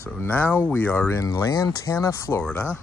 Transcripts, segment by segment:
So now we are in Lantana, Florida,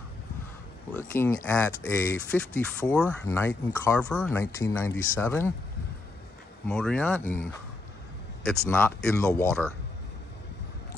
looking at a 54 Knight and Carver 1997 motor yacht, and it's not in the water.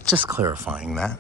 Just clarifying that.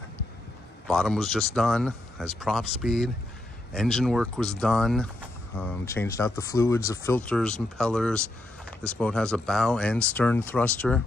Bottom was just done, as Propspeed. Engine work was done. Um, changed out the fluids, the filters, impellers. This boat has a bow and stern thruster.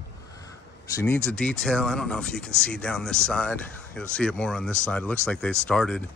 She needs a detail. I don't know if you can see down this side. You'll see it more on this side. It looks like they started.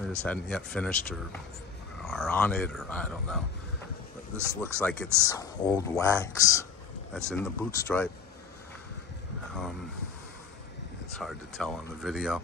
They just hadn't yet finished or are on it or I don't know. But this looks like it's old wax that's in the boot stripe. Um, it's hard to tell on the video.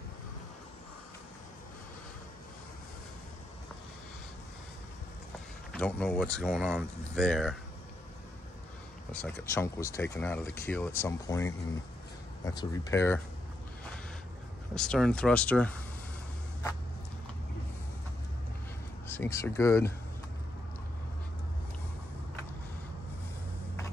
Don't know what's going on there. Looks like a chunk was taken out of the keel at some point and that's a repair. A stern thruster. Zincs are good.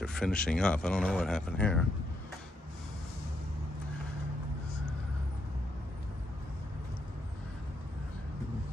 They're finishing up. I don't know what happened here.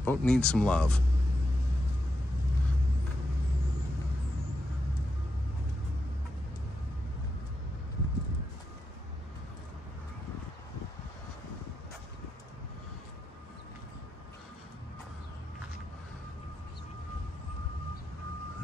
Boat needs some love.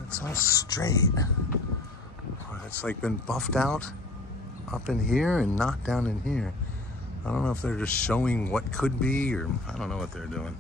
It's all straight. It's like been buffed out up in here and not down in here. I don't know if they're just showing what could be or I don't know what they're doing.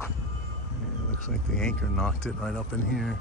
It looks like the anchor knocked it right up in here.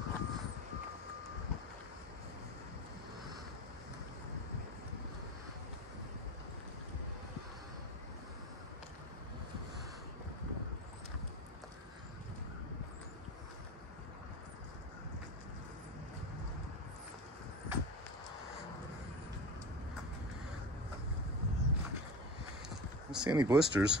Don't see any blisters.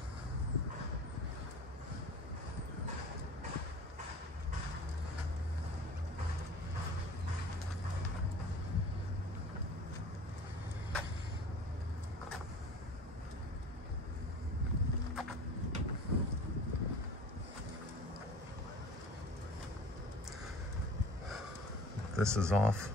This is off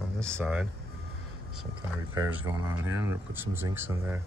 on this side. Some kind of repairs going on here. I'm gonna put some zincs in there.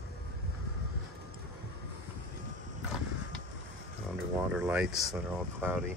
Underwater lights that are all cloudy.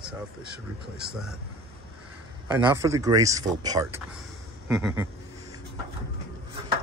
South, they should replace that. Right, now for the graceful part.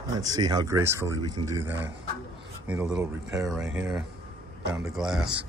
Let's see how gracefully we can do that. Need a little repair right here, down to glass.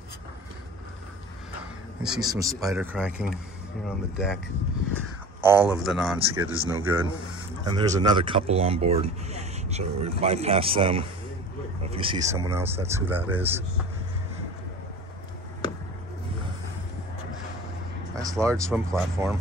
You see some spider cracking here on the deck. All of the non-skid is no good. And there's another couple on board, so we bypass them. If you see someone else, that's who that is. Large swim platform.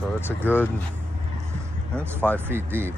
So it's a good, it's five feet deep.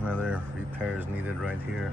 Another repairs needed right here.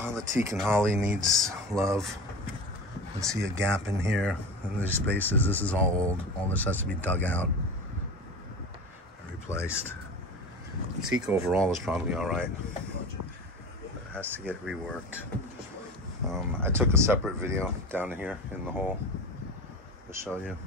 All the teak and holly needs love see a gap in here in these spaces. This is all old. All this has to be dug out and replaced. The teak overall is probably all right. It has to get reworked. Um, I took a separate video down here in the hole to show you.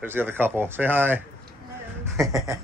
There's the other couple. Say hi.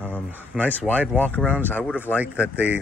um, nice wide walk arounds. I would have liked that they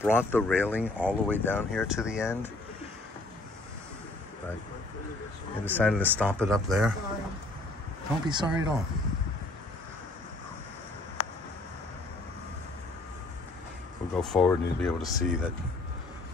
brought the railing all the way down here to the end but I decided to stop it up there. Don't be sorry at all. We'll go forward and you'll be able to see that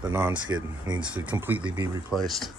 the non-skid needs to completely be replaced.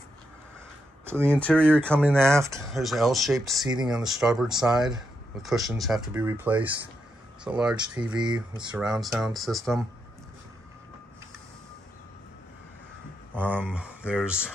So the interior coming aft, there's L-shaped seating on the starboard side. The cushions have to be replaced. It's a large TV with surround sound system. Um, there's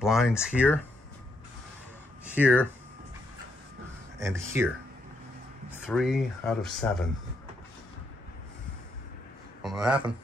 blinds here, here, and here. Three out of seven. Don't know what happened.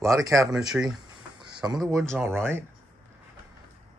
A lot of cabinetry. Some of the wood's all right.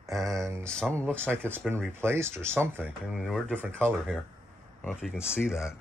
And some looks like it's been replaced or something. I mean, we're a different color here. I don't know if you can see that.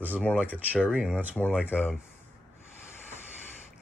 This is more like a cherry, and that's more like a,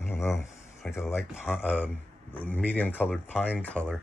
I don't know, like a light, uh, medium colored pine color.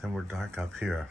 Then we're dark up here.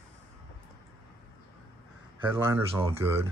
Headliner's all good.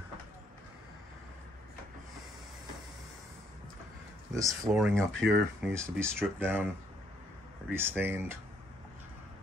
This flooring up here needs to be stripped down, restained.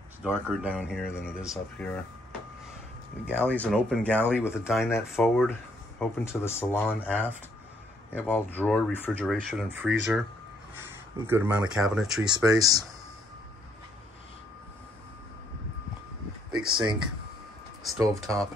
It's darker down here than it is up here. The galley's an open galley with a dinette forward, open to the salon aft. You have all drawer refrigeration and freezer. A good amount of cabinetry space. Big sink, stove top.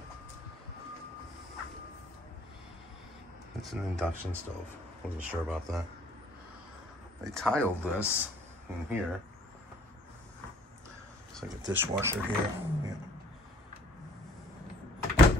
It's an induction stove. Wasn't sure about that. They tiled this in here. It's like a dishwasher here. Yeah.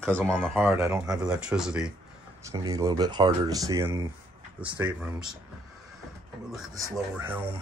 Because I'm on the hard, I don't have electricity. It's going to be a little bit harder to see in the staterooms. Look at this lower helm.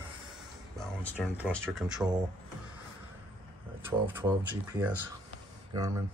Balance stern thruster control. Uh, 1212 GPS Garmin.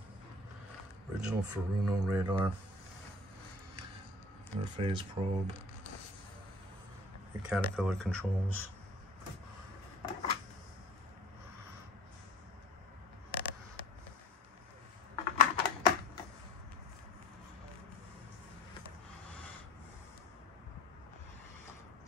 Original Furuno radar interface probe, Caterpillar controls.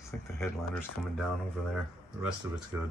I think the headliner's coming down over there. The rest of it's good.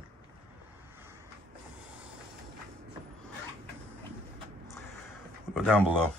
Go down below.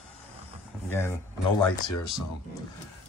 Again, no lights here, so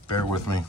Bear with me.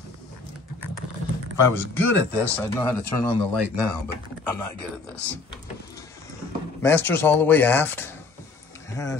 If I was good at this, I'd know how to turn on the light now, but I'm not good at this. Master's all the way aft.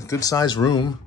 good size room.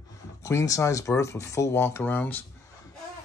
Queen size berth with full walkarounds.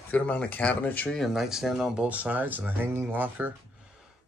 Good amount of cabinetry, a nightstand on both sides, and a hanging locker.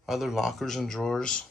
Other lockers and drawers.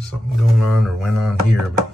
something going on or went on here, but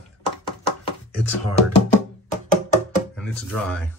it's hard and it's dry.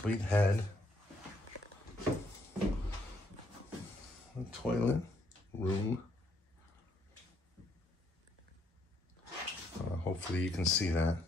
Sweet head, toilet, room. Hopefully you can see that.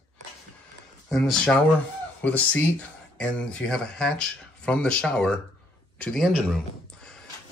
And the shower with a seat, and you have a hatch from the shower to the engine room.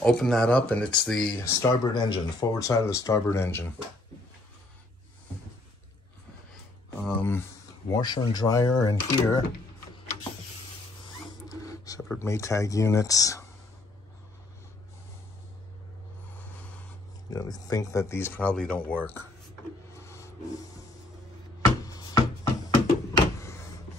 Open that up and it's the starboard engine, forward side of the starboard engine. Um, washer and dryer in here. Separate Maytag units. You think that these probably don't work.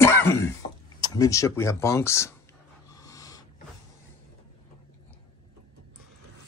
Midship, we have bunks.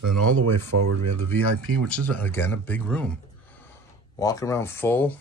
Then all the way forward, we have the VIP, which is, again, a big room. Walk around full.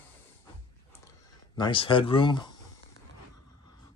Nice headroom.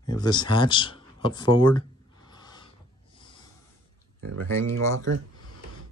You have this hatch up forward. You have a hanging locker.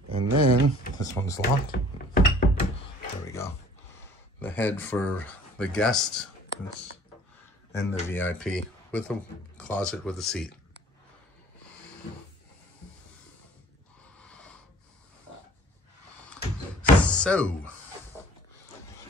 And then, this one's locked. There we go. The head for the guest and the VIP with a closet with a seat. So,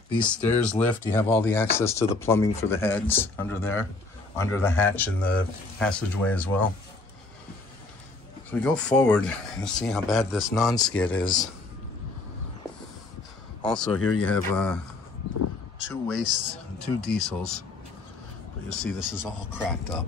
these stairs lift. You have all the access to the plumbing for the heads under there, under the hatch in the passageway as well. So we go forward and see how bad this non-skid is. Also here you have uh, two wastes and two diesels. But you'll see this is all cracked up.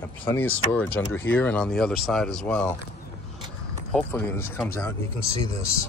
And plenty of storage under here and on the other side as well. Hopefully this comes out and you can see this.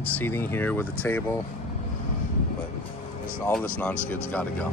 Good seating here with a table, but this, all this non-skid's got to go.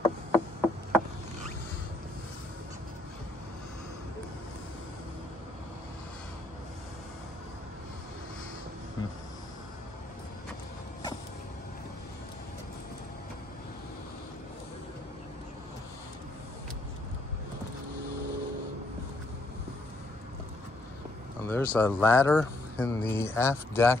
There's a ladder in the aft deck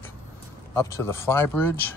up to the flybridge.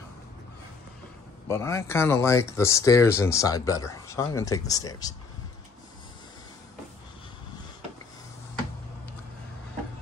But I kind of like the stairs inside better. So I'm going to take the stairs.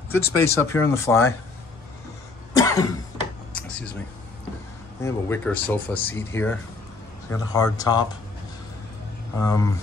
Good space up here in the fly. Excuse me. We have a wicker sofa seat here. It's got a hard top. Um,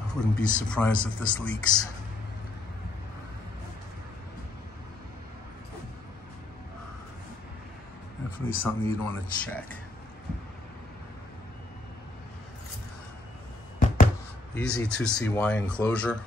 I wouldn't be surprised if this leaks. Definitely something you'd want to check. EZ2CY enclosure.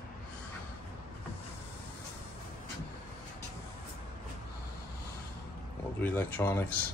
We'll do electronics.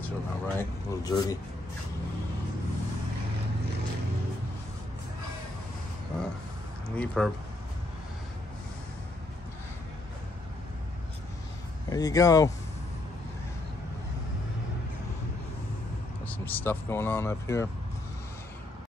Still not right, a little dirty. Uh, knee perp. There you go. There's some stuff going on up here.